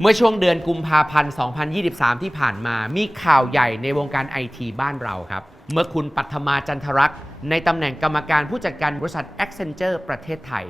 เมื่อช่วงเดือนกุมภาพันธ์ 2023 ที่ผ่านมา มีข่าวใหญ่ในวงการไอทีบ้านเราครับ เมื่อคุณปัทมาจันทรักษ์ในตำแหน่งกรรมการผู้จัดการบริษัท Accenture ประเทศไทย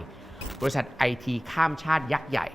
บริษัทไอทีข้ามชาติยักษ์ใหญ่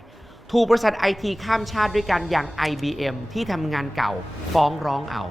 ถูกบริษัทไอทีข้ามชาติด้วยกันอย่าง IBM ที่ทำงานเก่าฟ้องร้องเอา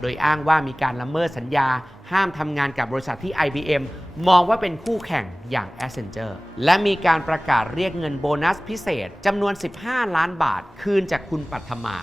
โดยอ้างว่ามีการละเมิดสัญญา ห้ามทำงานกับบริษัทที่ IBM มองว่าเป็นคู่แข่งอย่าง Accenture และมีการประกาศเรียกเงินโบนัสพิเศษจำนวน 15 ล้านบาท คืนจากคุณปัทมา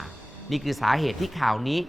นี่คือสาเหตุที่ข่าวนี้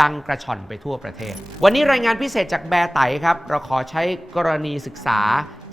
ดังกระชอนไปทั่วประเทศ วันนี้รายงานพิเศษจากแบร์ไตครับ เราขอใช้กรณีศึกษา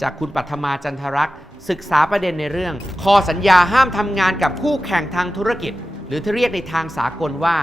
จากคุณปัทมาจันทรักษ์ศึกษาประเด็นในเรื่องข้อสัญญาห้ามทำงานกับคู่แข่งทางธุรกิจ หรือที่เรียกในทางสากลว่า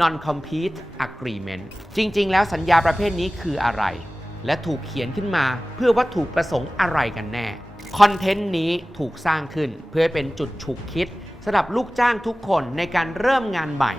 non-compete agreement จริง ๆ แล้วสัญญาประเภทนี้คืออะไร และถูกเขียนขึ้นมา เพื่อวัตถุประสงค์อะไรกันแน่ คอนเทนต์นี้ถูกสร้างขึ้นเพื่อเป็นจุดฉุกคิดสำหรับลูกจ้างทุกคนในการเริ่มงานใหม่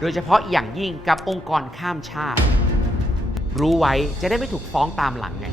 โดยเฉพาะอย่างยิ่งกับองค์กรข้ามชาติ รู้ไว้จะได้ไม่ถูกฟ้องตามหลังไง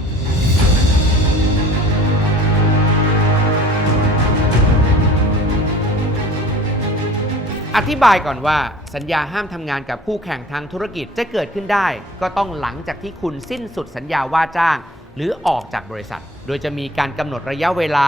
อธิบายก่อนว่าสัญญาห้ามทำงานกับคู่แข่งทางธุรกิจจะเกิดขึ้นได้ ก็ต้องหลังจากที่คุณสิ้นสุดสัญญาว่าจ้าง หรือออกจากบริษัท โดยจะมีการกำหนดระยะเวลา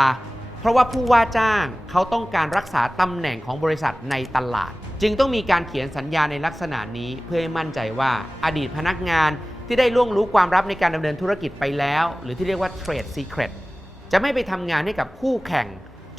เพราะว่าผู้ว่าจ้างเขาต้องการรักษาตำแหน่งของบริษัทในตลาด จึงต้องมีการเขียนสัญญาในลักษณะนี้เพื่อให้มั่นใจว่าอดีตพนักงานที่ได้ล่วงรู้ความลับในการดำเนินธุรกิจไปแล้ว หรือที่เรียกว่า trade secret จะไม่ไปทำงานให้กับคู่แข่ง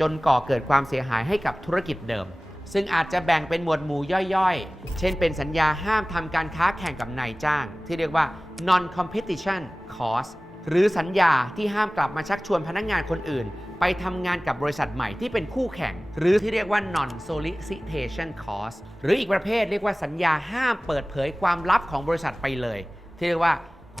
จนก่อเกิดความเสียหายให้กับธุรกิจเดิม ซึ่งอาจจะแบ่งเป็นหมวดหมู่ย่อยๆ เช่นเป็นสัญญาห้ามทำการค้าแข่งกับนายจ้าง ที่เรียกว่า non competition clause หรือสัญญาที่ห้ามกลับมาชักชวนพนักงานคนอื่น ไปทำงานกับบริษัทใหม่ที่เป็นคู่แข่ง หรือที่เรียกว่า non solicitation clause หรืออีกประเภทเรียกว่าสัญญาห้ามเปิดเผยความลับของบริษัทไปเลย ที่เรียกว่า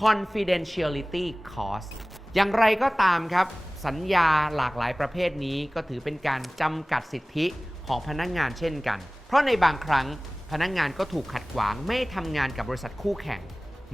confidentiality clause อย่างไรก็ตามครับ สัญญาหลากหลายประเภทนี้ก็ถือเป็นการจำกัดสิทธิ ของพนักงานเช่นกัน เพราะในบางครั้งพนักงานก็ถูกขัดขวางไม่ทำงานกับบริษัทคู่แข่ง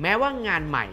แม้ว่างานใหม่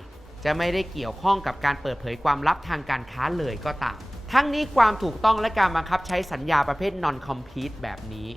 จะไม่ได้เกี่ยวข้องกับการเปิดเผยความลับทางการค้าเลยก็ตาม ทั้งนี้ความถูกต้องและการบังคับใช้สัญญาประเภท non-compete แบบนี้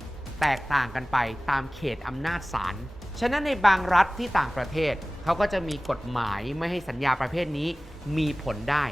แตกต่างกันไปตามเขตอำนาจศาล ฉะนั้นในบางรัฐที่ต่างประเทศ เขาก็จะมีกฎหมายไม่ให้สัญญาประเภทนี้มีผลได้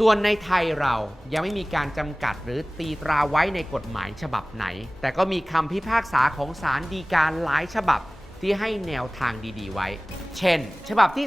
ส่วนในไทยเรายังไม่มีการจำกัดหรือตีตราไว้ในกฎหมายฉบับไหน แต่ก็มีคำพิพากษาของศาลฎีกาหลายฉบับที่ให้แนวทางดีๆ ไว้ เช่น ฉบับที่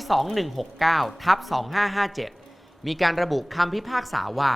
2169 ทับ 2557 มีการระบุคำพิพากษาว่า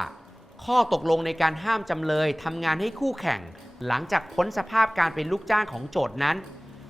ข้อตกลงในการห้ามจำเลยทำงานให้คู่แข่ง หลังจากพ้นสภาพการเป็นลูกจ้างของโจทย์นั้น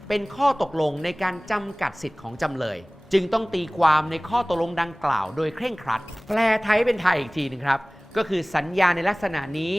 เป็นข้อตกลงในการจำกัดสิทธิ์ของจำเลย จึงต้องตีความในข้อตกลงดังกล่าวโดยเคร่งครัด แปลไทยเป็นไทยอีกทีหนึงครับ ก็คือสัญญาในลักษณะนี้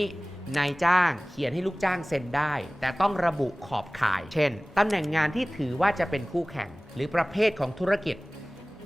นายจ้างเขียนให้ลูกจ้างเซ็นได้ แต่ต้องระบุขอบข่าย เช่นตำแหน่งงานที่ถือว่าจะเป็นคู่แข่ง หรือประเภทของธุรกิจ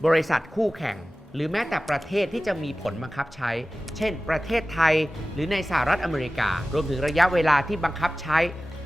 บริษัทคู่แข่ง หรือแม้แต่ประเทศที่จะมีผลบังคับใช้ เช่น ประเทศไทย หรือในสหรัฐอเมริกา รวมถึงระยะเวลาที่บังคับใช้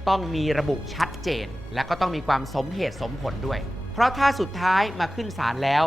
ต้องมีระบุชัดเจน และก็ต้องมีความสมเหตุสมผลด้วย เพราะถ้าสุดท้ายมาขึ้นศาลแล้ว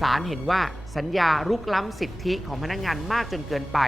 ศาลเห็นว่าสัญญารุกล้ำสิทธิของพนักงานมากจนเกินไป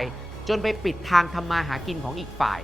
จนไปปิดทางทำมาหากินของอีกฝ่าย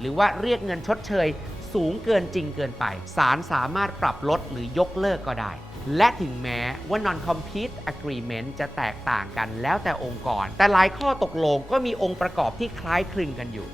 หรือว่าเรียกเงินชดเชย สูงเกินจริงเกินไปศาลสามารถปรับลดหรือยกเลิกก็ได้ และถึงแม้ว่า non-compete agreement จะแตกต่างกันแล้วแต่องค์กร แต่หลายข้อตกลงก็มีองค์ประกอบที่คล้ายคลึงกันอยู่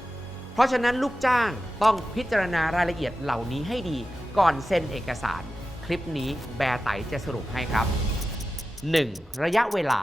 เพราะฉะนั้นลูกจ้างต้องพิจารณารายละเอียดเหล่านี้ให้ดีก่อนเซ็นเอกสาร คลิปนี้แบร์ไตจะสรุปให้ครับ 1. ระยะเวลา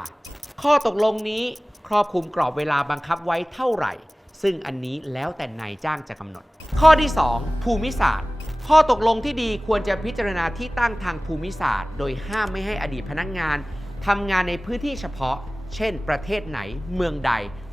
ข้อตกลงนี้ครอบคลุมกรอบเวลาบังคับไว้เท่าไหร่ ซึ่งอันนี้แล้วแต่นายจ้างจะกำหนด ข้อที่ 2 ภูมิศาสตร์ ข้อตกลงที่ดีควรจะพิจารณาที่ตั้งทางภูมิศาสตร์ โดยห้ามไม่ให้อดีตพนักงานทำงานในพื้นที่เฉพาะ เช่น ประเทศไหน เมืองใด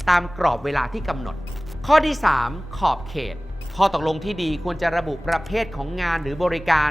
ตามกรอบเวลาที่กำหนด ข้อที่ 3 ขอบเขต ข้อตกลงที่ดีควรจะระบุประเภทของงานหรือบริการ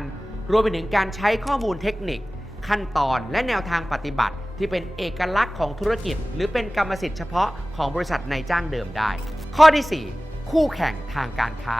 รวมไปถึงการใช้ข้อมูลเทคนิค ขั้นตอนและแนวทางปฏิบัติ ที่เป็นเอกลักษณ์ของธุรกิจ หรือเป็นกรรมสิทธิ์เฉพาะของบริษัทนายจ้างเดิมได้ ข้อที่ 4 คู่แข่งทางการค้า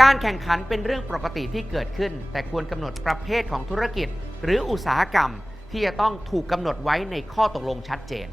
การแข่งขันเป็นเรื่องปกติที่เกิดขึ้น แต่ควรกำหนดประเภทของธุรกิจ หรืออุตสาหกรรม ที่จะต้องถูกกำหนดไว้ในข้อตกลงชัดเจน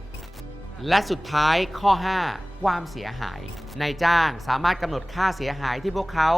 และสุดท้ายข้อ 5 ความเสียหายนายจ้างสามารถกำหนดค่าเสียหายที่พวกเขา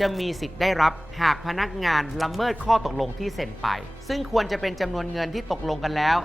จะมีสิทธิ์ได้รับหากพนักงานละเมิดข้อตกลงที่เซ็นไป ซึ่งควรจะเป็นจำนวนเงินที่ตกลงกันแล้ว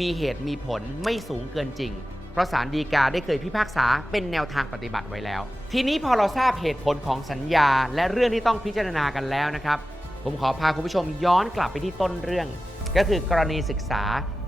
มีเหตุมีผลไม่สูงเกินจริง เพราะศาลฎีกาได้เคยพิพากษาเป็นแนวทางปฏิบัติไว้แล้ว ทีนี้พอเราทราบเหตุผลของสัญญา และเรื่องที่ต้องพิจารณากันแล้วนะครับ ผมขอพาคุณผู้ชมย้อนกลับไปที่ต้นเรื่อง ก็คือกรณีศึกษา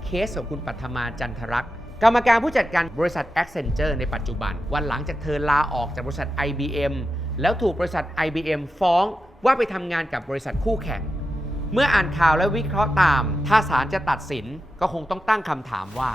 เคสของคุณปัทมาจันทรักษ์ กรรมการผู้จัดการบริษัท Accenture ในปัจจุบัน วันหลังจากเธอลาออกจากบริษัท IBM แล้วถูกบริษัท IBM ฟ้องว่าไปทำงานกับบริษัทคู่แข่ง เมื่ออ่านข่าวและวิเคราะห์ตาม ถ้าศาลจะตัดสินก็คงต้องตั้งคำถามว่า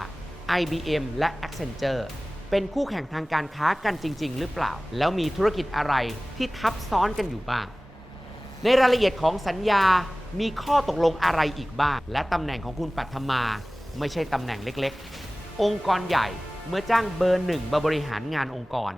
IBM และ Accenture เป็นคู่แข่งทางการค้ากันจริง ๆ หรือเปล่า แล้วมีธุรกิจอะไรที่ทับซ้อนกันอยู่บ้าง ในรายละเอียดของสัญญามีข้อตกลงอะไรอีกบ้าง และตำแหน่งของคุณปัทมา ไม่ใช่ตำแหน่งเล็ก ๆ องค์กรใหญ่เมื่อจ้างเบอร์หนึ่งมาบริหารงานองค์กร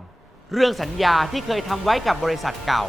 เรื่องสัญญาที่เคยทำไว้กับบริษัทเก่า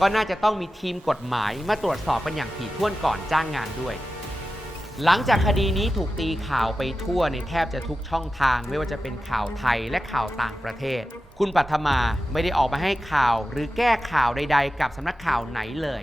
ก็น่าจะต้องมีทีมกฎหมายมาตรวจสอบกันอย่างถี่ถ้วนก่อนจ้างงานด้วย หลังจากคดีนี้ถูกตีข่าวไปทั่วในแทบจะทุกช่องทาง ไม่ว่าจะเป็นข่าวไทยและข่าวต่างประเทศ คุณปัทมาไม่ได้ออกมาให้ข่าวหรือแก้ข่าวใด ๆ กับสำนักข่าวไหนเลย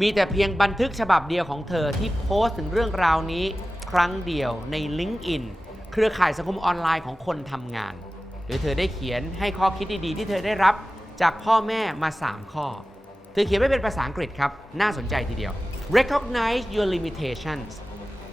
มีแต่เพียงบันทึกฉบับเดียวของเธอที่โพสต์ถึงเรื่องราวนี้ ครั้งเดียวใน LinkedIn เครือข่ายสังคมออนไลน์ของคนทำงาน โดยเธอได้เขียนให้ข้อคิดดีๆ ที่เธอได้รับจากพ่อแม่มา 3 ข้อ เธอเขียนไว้เป็นภาษาอังกฤษครับ น่าสนใจทีเดียว recognize your limitations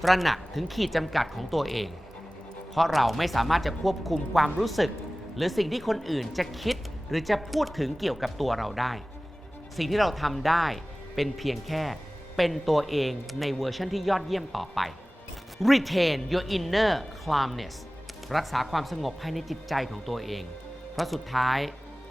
ตระหนักถึงขีดจำกัดของตัวเอง เพราะเราไม่สามารถจะควบคุมความรู้สึก หรือสิ่งที่คนอื่นจะคิดหรือจะพูดถึงเกี่ยวกับตัวเราได้ สิ่งที่เราทำได้เป็นเพียงแค่เป็นตัวเองในเวอร์ชันที่ยอดเยี่ยมต่อไป retain your inner calmness รักษาความสงบภายในจิตใจของตัวเอง เพราะสุดท้าย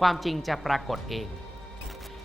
ความจริงจะปรากฏเอง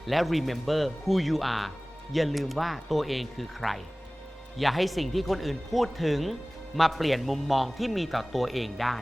และ remember who you are อย่าลืมว่าตัวเองคือใคร อย่าให้สิ่งที่คนอื่นพูดถึงมาเปลี่ยนมุมมองที่มีต่อตัวเองได้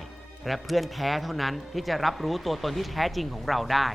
และเพื่อนแท้เท่านั้นที่จะรับรู้ตัวตนที่แท้จริงของเราได้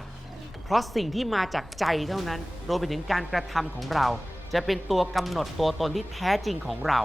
เพราะสิ่งที่มาจากใจเท่านั้นรวมไปถึงการกระทำของเรา จะเป็นตัวกำหนดตัวตนที่แท้จริงของเรา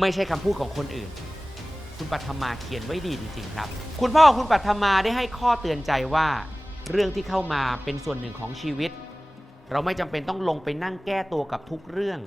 ไม่ใช่คำพูดของคนอื่น คุณปัทมาเขียนไว้ดีจริงๆครับ คุณพ่อของคุณปัทมาได้ให้ข้อเตือนใจว่า เรื่องที่เข้ามาเป็นส่วนหนึ่งของชีวิต เราไม่จำเป็นต้องลงไปนั่งแก้ตัวกับทุกเรื่อง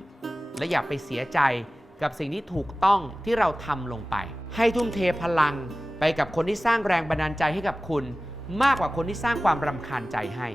และอย่าไปเสียใจกับสิ่งที่ถูกต้องที่เราทำลงไป ให้ทุ่มเทพลังไปกับคนที่สร้างแรงบันดาลใจให้กับคุณ มากกว่าคนที่สร้างความรำคาญใจให้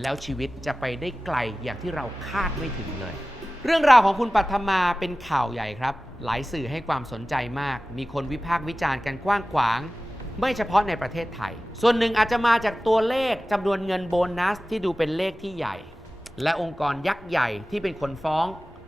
แล้วชีวิตจะไปได้ไกลอย่างที่เราคาดไม่ถึงเลย เรื่องราวของคุณปัทมาเป็นข่าวใหญ่ครับ หลายสื่อให้ความสนใจมาก มีคนวิพากษ์วิจารณ์กันกว้างขวาง ไม่เฉพาะในประเทศไทย ส่วนหนึ่งอาจจะมาจากตัวเลขจำนวนเงินโบนัสที่ดูเป็นเลขที่ใหญ่ และองค์กรยักษ์ใหญ่ที่เป็นคนฟ้อง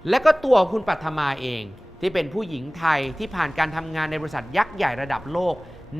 และก็ตัวของคุณปัทมาเอง ที่เป็นผู้หญิงไทยที่ผ่านการทำงานในบริษัทยักษ์ใหญ่ระดับโลก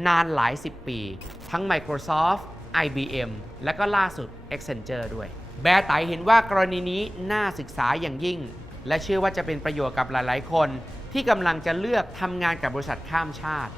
นานหลาย10ปี ทั้ง Microsoft IBM และก็ล่าสุด Accenture ด้วย แบร์ไตเห็นว่ากรณีนี้น่าศึกษาอย่างยิ่ง และเชื่อว่าจะเป็นประโยชน์กับหลาย ๆ คน ที่กำลังจะเลือกทำงานกับบริษัทข้ามชาติ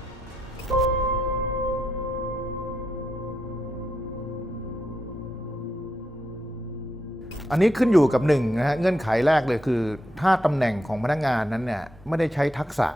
อันนี้ขึ้นอยู่กับหนึ่งนะฮะเงื่อนไขแรกเลยคือ ถ้าตำแหน่งของพนักงานนั้นเนี่ยไม่ได้ใช้ทักษะ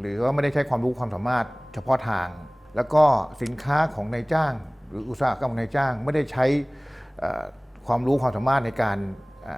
หรือว่าไม่ได้ใช้ความรู้ความสามารถเฉพาะทาง แล้วก็สินค้าของนายจ้าง หรืออุตสาหกรรมนายจ้าง ไม่ได้ใช้ความรู้ความสามารถในการ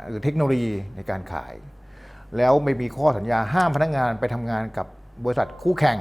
หรือเทคโนโลยีในการขาย แล้วไม่มีข้อสัญญาห้ามพนักงานไปทำงานกับบริษัทคู่แข่ง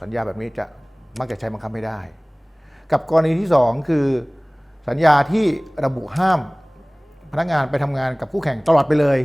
สัญญาแบบนี้จะมักจะใช้บังคับไม่ได้ กับกรณีที่สองคือสัญญาที่ระบุห้ามพนักงานไปทำงานกับคู่แข่งตลอดไปเลย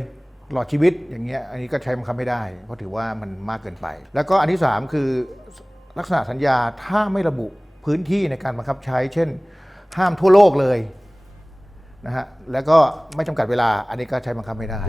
ตลอดชีวิตอย่างเงี้ยอันนี้ก็ใช้บังคับไม่ได้ เพราะถือว่ามันมากเกินไป แล้วก็อันที่ 3 คือลักษณะสัญญาถ้าไม่ระบุ พื้นที่ในการบังคับใช้ เช่น ห้ามทั่วโลกเลยนะฮะแล้วก็ไม่จำกัดเวลาอันนี้ก็ใช้บังคับไม่ได้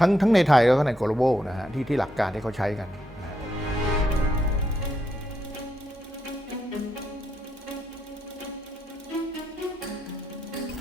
ทั้งทั้งในไทยแล้วก็ใน global นะฮะที่ที่หลักการที่เขาใช้กัน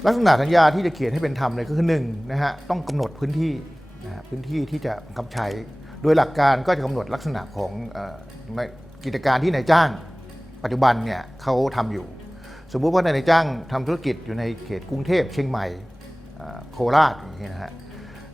ลักษณะสัญญาที่จะเขียนให้เป็นธรรมเลยก็คือหนึ่งนะฮะต้องกำหนดพื้นที่นะฮะพื้นที่ที่จะบังคับใช้ โดยหลักการก็จะกำหนดลักษณะของกิจการที่นายจ้าง ปัจจุบันเนี่ยเขาทำอยู่ สมมุติว่านายจ้างทำธุรกิจอยู่ในเขตกรุงเทพเชียงใหม่โคราชอย่างนี้นะฮะ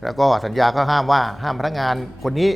แล้วก็สัญญาก็ห้ามว่าห้ามพนักงานคนนี้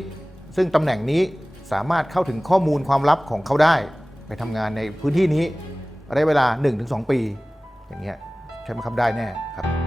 ซึ่งตำแหน่งนี้สามารถเข้าถึงข้อมูลความลับของเขาได้ ไปทำงานในพื้นที่นี้ระยะเวลา 1-2 ปี อย่างเงี้ยใช้บังคับได้แน่ครับ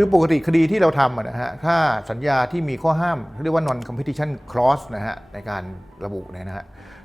คือปกติคดีที่เราทำนะฮะถ้าสัญญาที่มีข้อห้ามเรียกว่า non competition clause นะฮะในการระบุเนี่ยนะฮะ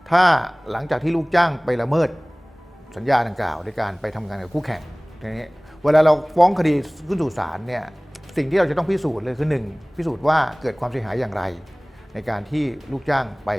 ถ้าหลังจากที่ลูกจ้างไปละเมิดสัญญาดังกล่าวในการไปทำงานกับคู่แข่งทีนี้เวลาเราฟ้องคดีขึ้นสู่ศาลเนี่ยสิ่งที่เราจะต้องพิสูจน์เลยคือหนึ่งพิสูจน์ว่าเกิดความเสียหายอย่างไร ในการที่ลูกจ้างไป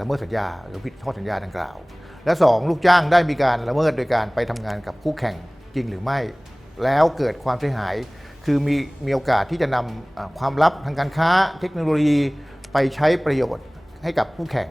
ละเมิดสัญญา หรือผิดข้อสัญญาดังกล่าว และสองลูกจ้างได้มีการละเมิดโดยการไปทำงานกับคู่แข่งจริงหรือไม่ แล้วเกิดความเสียหาย คือมีมีโอกาสที่จะนำความลับทางการค้าเทคโนโลยีไปใช้ประโยชน์ให้กับคู่แข่ง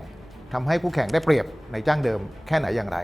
ทำให้คู่แข่งได้เปรียบในจ้างเดิมแค่ไหนอย่างไร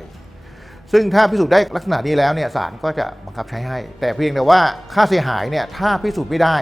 ซึ่งถ้าพิสูจน์ได้ลักษณะนี้แล้วเนี่ยศาลก็จะบังคับใช้ให้ แต่เพียงแต่ว่าค่าเสียหายเนี่ยถ้าพิสูจน์ไม่ได้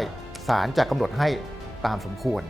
ศาลจะกำหนดให้ตามสมควร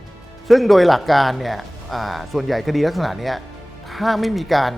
ซึ่งโดยหลักการเนี่ยส่วนใหญ่คดีลักษณะนี้ถ้าไม่มีการ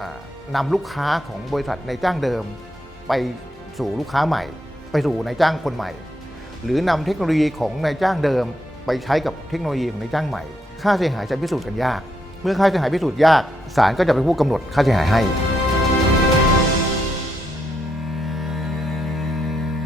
อ่านำลูกค้าของบริษัทในจ้างเดิม ไปสู่ลูกค้าใหม่ ไปสู่ในจ้างคนใหม่ หรือนำเทคโนโลยีของนายจ้างเดิม ไปใช้กับเทคโนโลยีของนายจ้างใหม่ ค่าเสียหายจะพิสูจน์กันยาก เมื่อค่าเสียหายพิสูจน์ยากศาลก็จะเป็นผู้กำหนดค่าเสียหายให้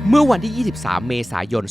เมื่อวันที่ 23 เมษายน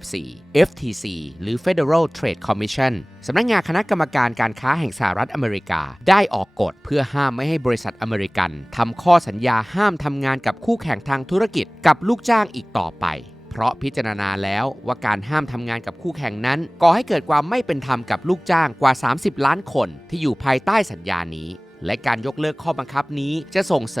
2024 FTC หรือ Federal Trade Commission สำนักงานคณะกรรมการการค้าแห่งสหรัฐอเมริกา ได้ออกกฎเพื่อห้ามไม่ให้บริษัทอเมริกันทำข้อสัญญาห้ามทำงานกับคู่แข่งทางธุรกิจกับลูกจ้างอีกต่อไป เพราะพิจารณาแล้วว่าการห้ามทำงานกับคู่แข่งนั้น ก่อให้เกิดความไม่เป็นธรรมกับลูกจ้างกว่า 30 ล้านคนที่อยู่ภายใต้สัญญานี้ และการยกเลิกข้อบังคับนี้จะส่งเส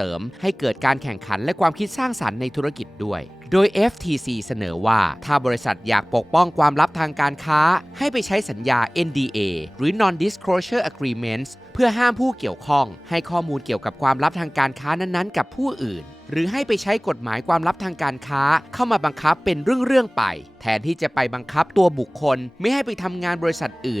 ริมให้เกิดการแข่งขันและความคิดสร้างสรรค์ในธุรกิจด้วยโดย FTC เสนอว่าถ้าบริษัทอยากปกป้องความลับทางการค้า ให้ไปใช้สัญญา NDA หรือ Non-Disclosure Agreements เพื่อห้ามผู้เกี่ยวข้อง ให้ข้อมูลเกี่ยวกับความลับทางการค้านั้นๆ กับผู้อื่น หรือให้ไปใช้กฎหมายความลับทางการค้าเข้ามาบังคับเป็นเรื่องๆไป แทนที่จะไปบังคับตัวบุคคลไม่ให้ไปทำงานบริษัทอื่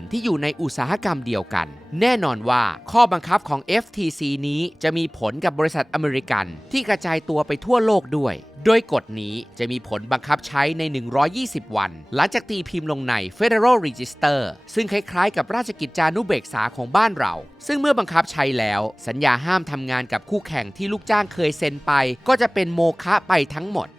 นที่อยู่ในอุตสาหกรรมเดียวกัน แน่นอนว่าข้อบังคับของ FTC นี้จะมีผลกับบริษัทอเมริกัน ที่กระจายตัวไปทั่วโลกด้วย โดยกฎนี้จะมีผลบังคับใช้ใน 120 วัน หลังจากตีพิมพ์ลงใน Federal Register ซึ่งคล้ายๆ กับราชกิจจานุเบกษาของบ้านเรา ซึ่งเมื่อบังคับใช้แล้ว สัญญาห้ามทำงานกับคู่แข่งที่ลูกจ้างเคยเซ็นไป ก็จะเป็นโมฆะไปทั้งหมด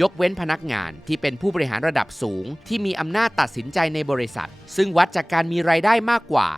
ยกเว้นพนักงานที่เป็นผู้บริหารระดับสูง ที่มีอำนาจตัดสินใจในบริษัท ซึ่งวัดจากการมีรายได้มากกว่า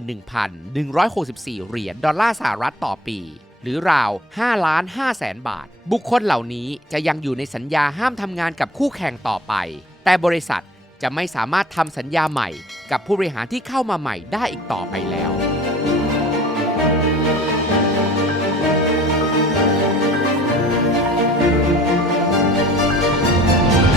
151,164 เหรียญดอลลาร์สหรัฐต่อปี หรือราว5ล้าน5แสนบาท บุคคลเหล่านี้จะยังอยู่ในสัญญาห้ามทำงานกับคู่แข่งต่อไป แต่บริษัทจะไม่สามารถทำสัญญาใหม่ กับผู้บริหารที่เข้ามาใหม่ได้อีกต่อไปแล้ว